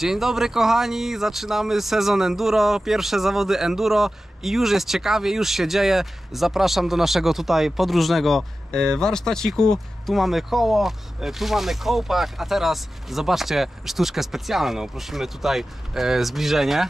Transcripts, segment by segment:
Dzień dobry kochani, zaczynamy sezon enduro, pierwsze zawody enduro i już jest ciekawie, już się dzieje. Zapraszam do naszego tutaj podróżnego e, warsztaciku. Tu mamy koło, e, tu mamy kołpak, a teraz zobaczcie sztuczkę specjalną. Prosimy tutaj e, zbliżenie.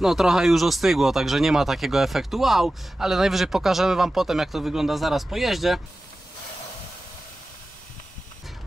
No trochę już ostygło, także nie ma takiego efektu wow, ale najwyżej pokażemy Wam potem jak to wygląda zaraz po jeździe.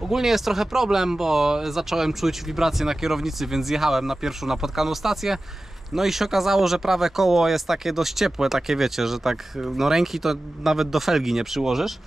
Ogólnie jest trochę problem, bo zacząłem czuć wibracje na kierownicy, więc zjechałem na pierwszą napotkaną stację. No i się okazało, że prawe koło jest takie dość ciepłe, takie wiecie, że tak no ręki to nawet do felgi nie przyłożysz.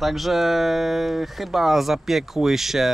Także chyba zapiekły się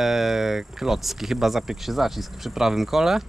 klocki, chyba zapiekł się zacisk przy prawym kole.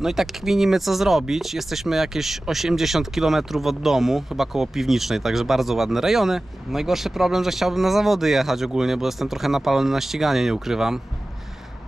No i tak kminimy co zrobić. Jesteśmy jakieś 80 km od domu, chyba koło piwnicznej, także bardzo ładne rejony. Najgorszy problem, że chciałbym na zawody jechać ogólnie, bo jestem trochę napalony na ściganie, nie ukrywam.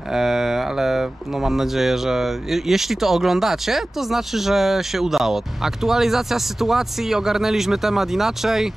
Eee, ale no mam nadzieję, że je- jeśli to oglądacie, to znaczy, że się udało. Aktualizacja sytuacji, ogarnęliśmy temat inaczej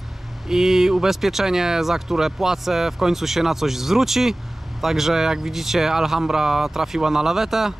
i ubezpieczenie, za które płacę, w końcu się na coś zwróci. Także jak widzicie, Alhambra trafiła na lawetę,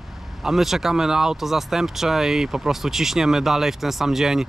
a my czekamy na auto zastępcze i po prostu ciśniemy dalej w ten sam dzień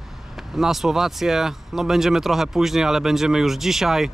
na Słowację. No będziemy trochę później, ale będziemy już dzisiaj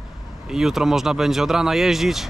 i jutro można będzie od rana jeździć.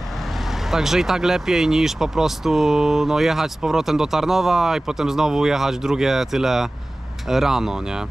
Także i tak lepiej niż po prostu no, jechać z powrotem do Tarnowa i potem znowu jechać drugie tyle rano, nie?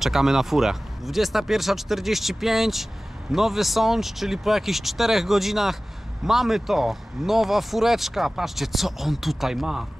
Czekamy na furę. 21.45 Nowy Sącz, czyli po jakichś 4 godzinach mamy to. Nowa fureczka. Patrzcie, co on tutaj ma.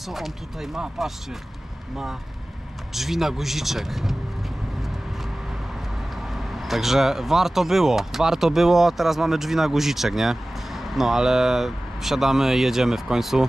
Co on tutaj ma? Patrzcie. Ma drzwi na guziczek. Także warto było. Warto było. Teraz mamy drzwi na guziczek, nie? No ale wsiadamy, jedziemy w końcu.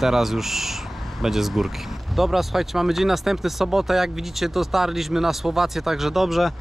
Teraz już będzie z górki. Dobra, słuchajcie, mamy dzień następny, sobotę. Jak widzicie, dotarliśmy na Słowację, także dobrze.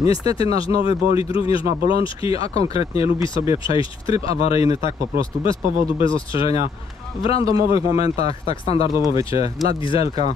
Niestety nasz nowy bolid również ma bolączki, a konkretnie lubi sobie przejść w tryb awaryjny, tak po prostu, bez powodu, bez ostrzeżenia, w randomowych momentach, tak standardowo wiecie, dla dieselka,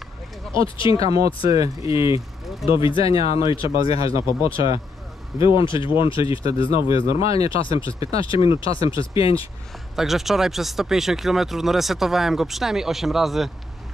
odcinka mocy i do widzenia, no i trzeba zjechać na pobocze, wyłączyć, włączyć i wtedy znowu jest normalnie, czasem przez 15 minut, czasem przez 5, także wczoraj przez 150 km no resetowałem go przynajmniej 8 razy,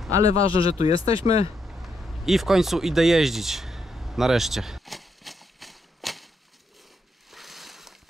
ale ważne, że tu jesteśmy i w końcu idę jeździć, nareszcie.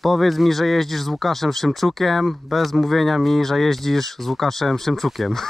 Powiedz mi, że jeździsz z Łukaszem Szymczukiem, bez mówienia mi, że jeździsz z Łukaszem Szymczukiem.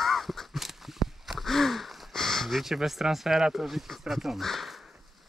Życie bez transfera to życie stracone.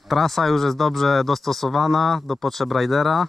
Trasa już jest dobrze dostosowana do potrzeb ridera.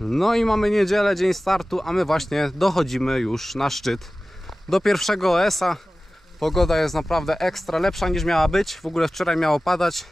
No i mamy niedzielę, dzień startu, a my właśnie dochodzimy już na szczyt. Do pierwszego OS-a. Pogoda jest naprawdę ekstra, lepsza niż miała być. W ogóle wczoraj miało padać,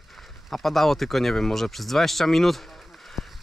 a padało tylko, nie wiem, może przez 20 minut.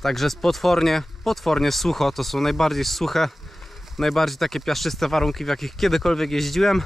Także jest potwornie, potwornie sucho. To są najbardziej suche, najbardziej takie piaszczyste warunki, w jakich kiedykolwiek jeździłem.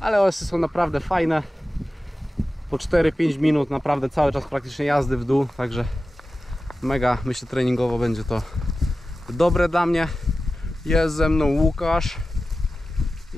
Ale OS-y są naprawdę fajne po 4-5 minut naprawdę cały czas praktycznie jazdy w dół, także mega myślę treningowo będzie to dobre dla mnie. Jest ze mną Łukasz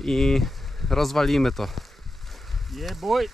i rozwalimy to. Yeah boy!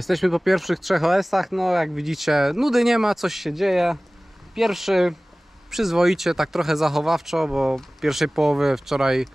Jesteśmy po pierwszych trzech OS-ach, no jak widzicie, nudy nie ma, coś się dzieje. Pierwszy przyzwoicie, tak trochę zachowawczo, bo pierwszej połowy wczoraj,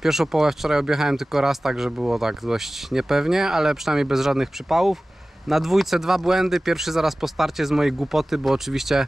pierwszą połowę wczoraj objechałem tylko raz, tak że było tak dość niepewnie, ale przynajmniej bez żadnych przypałów. Na dwójce dwa błędy, pierwszy zaraz po starcie z mojej głupoty, bo oczywiście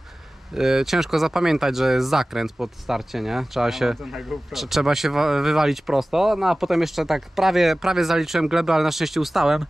y, ciężko zapamiętać, że jest zakręt pod starcie, nie? Trzeba się... Ja. Trze- Trzeba się wa- wywalić prosto, no a potem jeszcze tak prawie, prawie zaliczyłem glebę, ale na szczęście ustałem.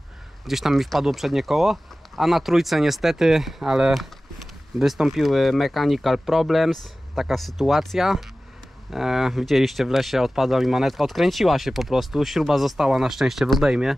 Gdzieś tam mi wpadło przednie koło. A na trójce niestety, ale wystąpiły mechanical problems, taka sytuacja. E, widzieliście w lesie, odpadła mi manetka, odkręciła się po prostu, śruba została na szczęście w obejmie.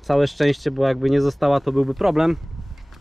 Całe szczęście, bo jakby nie została to byłby problem.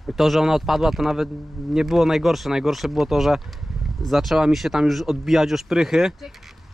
I To, że ona odpadła to nawet nie było najgorsze, najgorsze było to, że zaczęła mi się tam już odbijać o szprychy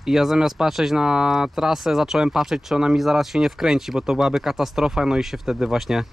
i ja zamiast patrzeć na trasę, zacząłem patrzeć, czy ona mi zaraz się nie wkręci, bo to byłaby katastrofa, no i się wtedy właśnie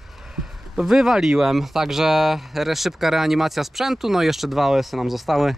wywaliłem. Także szybka reanimacja sprzętu, no i jeszcze dwa OS nam zostały.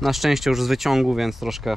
Na szczęście już z wyciągu, więc troszkę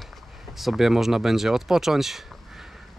sobie można będzie odpocząć.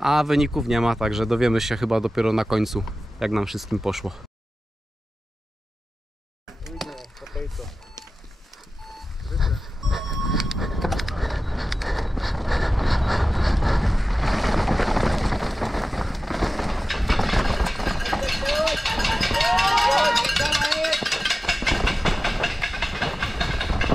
A wyników nie ma, także dowiemy się chyba dopiero na końcu, jak nam wszystkim poszło.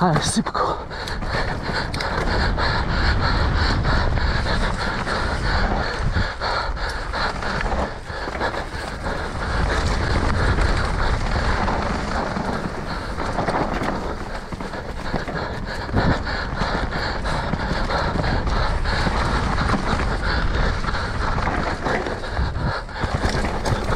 嗨，辛苦。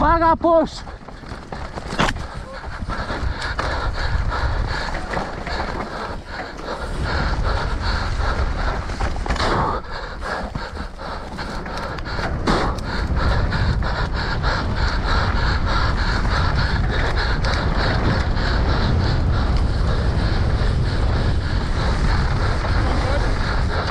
Ale sypko.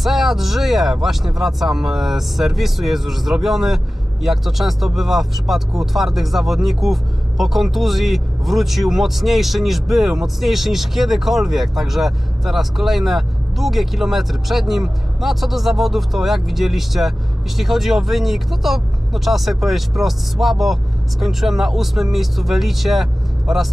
Uwaga, push! właśnie wracam e, z serwisu, jest już zrobiony. Jak to często bywa w przypadku twardych zawodników, po kontuzji wrócił mocniejszy niż był, mocniejszy niż kiedykolwiek. Także teraz kolejne długie kilometry przed nim. No a co do zawodów, to jak widzieliście, jeśli chodzi o wynik, no to no, trzeba sobie powiedzieć wprost słabo. Skończyłem na ósmym miejscu w Elicie oraz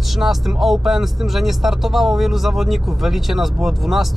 13 Open, z tym, że nie startowało wielu zawodników. W Elicie nas było 12,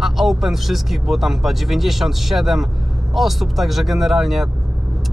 a Open wszystkich było tam chyba 97 osób, także generalnie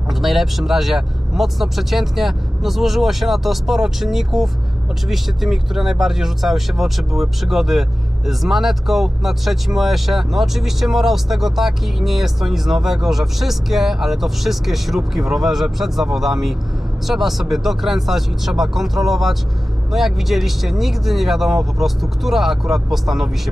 w najlepszym razie mocno przeciętnie. No złożyło się na to sporo czynników. Oczywiście tymi, które najbardziej rzucały się w oczy były przygody z manetką na trzecim OS-ie. No oczywiście morał z tego taki i nie jest to nic nowego, że wszystkie, ale to wszystkie śrubki w rowerze przed zawodami trzeba sobie dokręcać i trzeba kontrolować. No jak widzieliście, nigdy nie wiadomo po prostu, która akurat postanowi się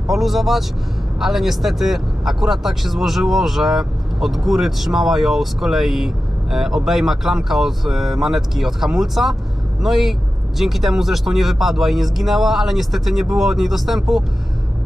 poluzować, ale niestety akurat tak się złożyło, że od góry trzymała ją z kolei e, obejma klamka od e, manetki od hamulca. No i dzięki temu zresztą nie wypadła i nie zginęła, ale niestety nie było od niej dostępu.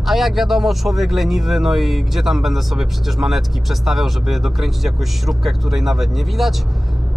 A jak wiadomo, człowiek leniwy, no i gdzie tam będę sobie przecież manetki przestawiał, żeby dokręcić jakąś śrubkę, której nawet nie widać.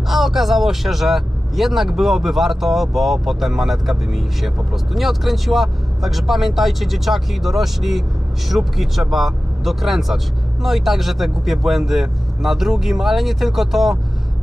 A okazało się, że jednak byłoby warto, bo potem manetka by mi się po prostu nie odkręciła. Także pamiętajcie, dzieciaki, dorośli, śrubki trzeba dokręcać. No i także te głupie błędy na drugim, ale nie tylko to.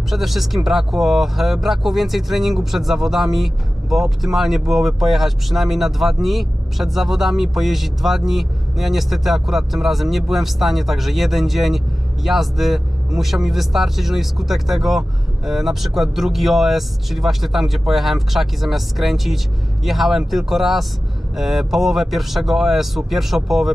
Przede wszystkim brakło, e, brakło więcej treningu przed zawodami, bo optymalnie byłoby pojechać przynajmniej na dwa dni przed zawodami, pojeździć dwa dni. No ja niestety akurat tym razem nie byłem w stanie, także jeden dzień jazdy musiał mi wystarczyć, no i wskutek tego e, na przykład drugi OS, czyli właśnie tam, gdzie pojechałem w krzaki zamiast skręcić, jechałem tylko raz. E, Połowę pierwszego OS-u, pierwszą połowę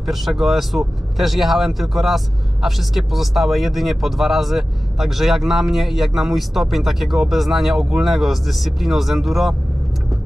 pierwszego OS-u też jechałem tylko raz, a wszystkie pozostałe jedynie po dwa razy. Także jak na mnie jak na mój stopień takiego obeznania ogólnego z dyscypliną z enduro,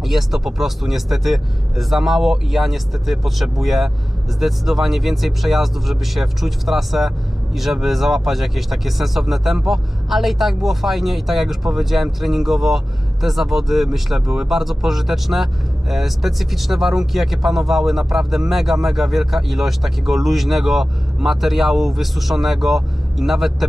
jest to po prostu niestety za mało i ja niestety potrzebuję zdecydowanie więcej przejazdów, żeby się wczuć w trasę i żeby załapać jakieś takie sensowne tempo, ale i tak było fajnie i tak jak już powiedziałem treningowo te zawody myślę były bardzo pożyteczne. E, Specyficzne warunki jakie panowały, naprawdę mega, mega wielka ilość takiego luźnego materiału wysuszonego i nawet te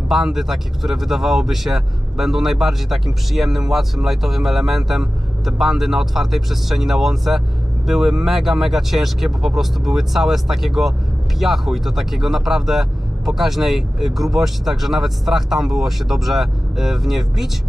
bandy takie, które wydawałoby się będą najbardziej takim przyjemnym, łatwym, lightowym elementem, te bandy na otwartej przestrzeni na łące były mega, mega ciężkie, bo po prostu były całe z takiego piachu i to takiego naprawdę pokaźnej y, grubości, także nawet strach tam było się dobrze y, w nie wbić.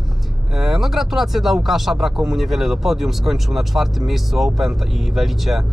E, No gratulacje dla Łukasza, brakło mu niewiele do podium, skończył na czwartym miejscu Open i w Elicie,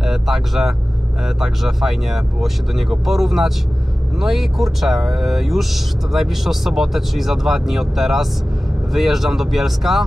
e, także, e, także fajnie było się do niego porównać. No i kurczę, już w najbliższą sobotę, czyli za dwa dni od teraz, wyjeżdżam do Bielska.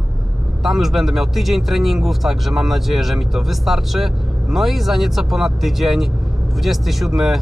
Tam już będę miał tydzień treningów, także mam nadzieję, że mi to wystarczy. No i za nieco ponad tydzień, 27 e,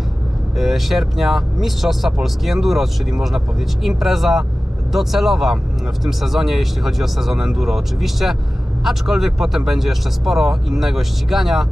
sierpnia, Mistrzostwa Polski Enduro, czyli można powiedzieć impreza docelowa w tym sezonie, jeśli chodzi o sezon enduro oczywiście. Aczkolwiek potem będzie jeszcze sporo innego ścigania.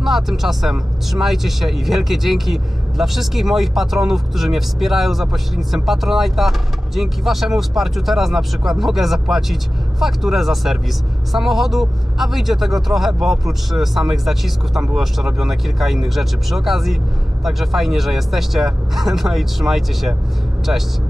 No a tymczasem trzymajcie się i wielkie dzięki dla wszystkich moich patronów, którzy mnie wspierają za pośrednictwem Patronite'a. Dzięki Waszemu wsparciu teraz na przykład mogę zapłacić fakturę za serwis samochodu, a wyjdzie tego trochę, bo oprócz e, samych zacisków tam było jeszcze robione kilka innych rzeczy przy okazji. Także fajnie, że jesteście. No i trzymajcie się. Cześć.